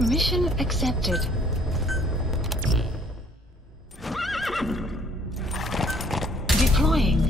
Mission accepted. Deploying.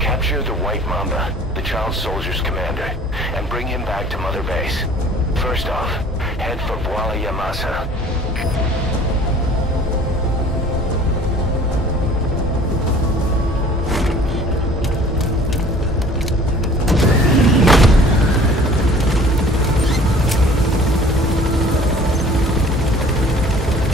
Capture the White Mamba, the child soldier's commander, and bring him back to Mother Base. First off, head for Voila Yamasa.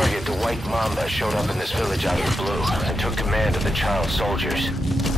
Target, the White Mamba, showed up in this village out of the blue and took command of the child soldiers.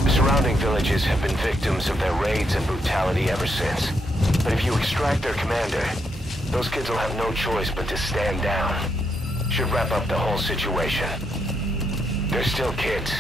The surrounding villages have been victims of their raids and brutality ever since. But if you extract their commander, those kids will have no choice but to stand down. Should wrap up the whole situation. They're still kids.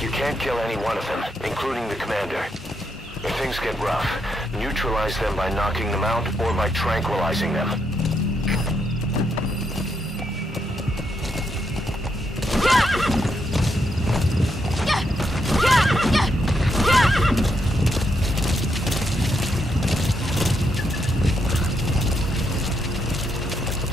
You can't kill any one of them, including the commander. If things get rough, neutralize them by knocking them out or by tranquilizing them.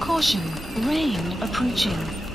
Caution. Rain approaching.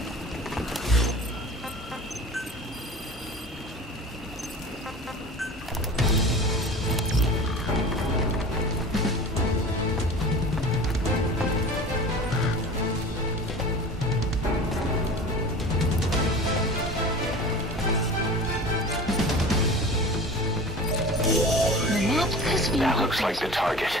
That looks like the target.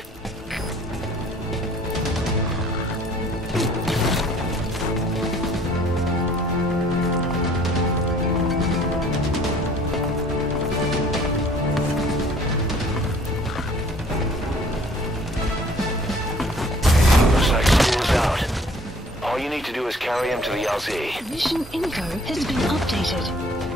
All you need to do is carry him to the LZ. Mission info has been updated.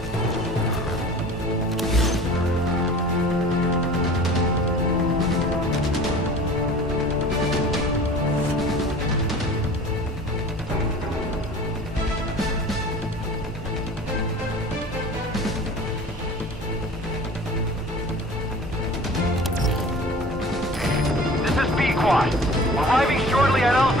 Pequod. Arriving shortly at LZ.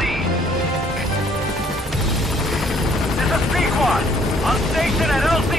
This is Pequod. On station at LZ.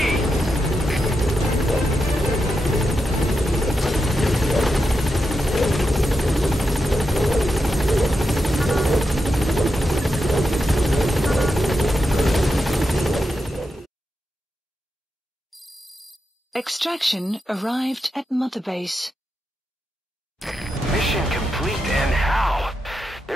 Extraction arrived at Mother Base.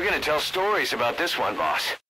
They're gonna tell stories about this one, boss.